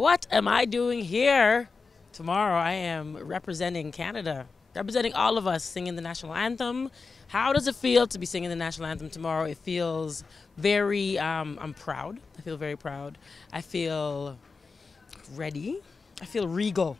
What am I doing here? Tomorrow I am representing Canada, representing all of us singing the national anthem. How does it feel to be singing the national anthem tomorrow? It feels very, um, I'm proud. I feel very proud. I feel ready. I feel regal.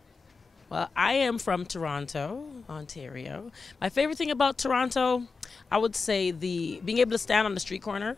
Well, I am from Toronto, Ontario. My favorite thing about Toronto, I would say the being able to stand on the street corner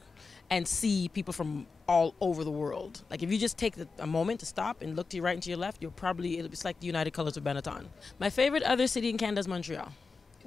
and see people from all over the world. Like if you just take the, a moment to stop and look to your right and to your left, you'll probably it's like the United Colors of Benetton. My favorite other city in Canada is Montreal.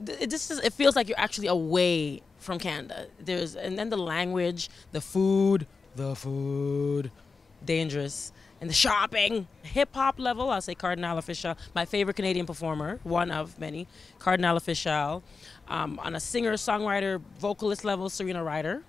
It just it feels like you're actually away from Canada. There's and then the language, the food, the food, dangerous and the shopping, hip hop level, I'll say Cardinal Offishall, my favorite Canadian performer, one of many, Cardinal Offishall. Um, on a singer, songwriter, vocalist level, Serena Ryder.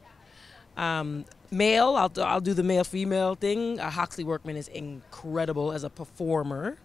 Um, male, I'll do, I'll do the male female thing. Uh, Hawksley Workman is incredible as a performer.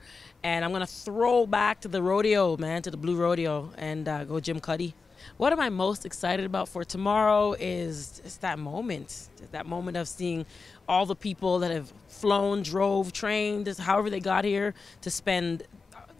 And I'm going to throw back to the rodeo, man, to the Blue Rodeo, and uh, go Jim Cuddy. What am I most excited about for tomorrow is just that moment, that moment of seeing all the people that have flown, drove, trained, however they got here, to spend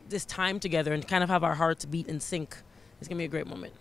this time together and kind of have our hearts beat in sync. It's going to be a great moment.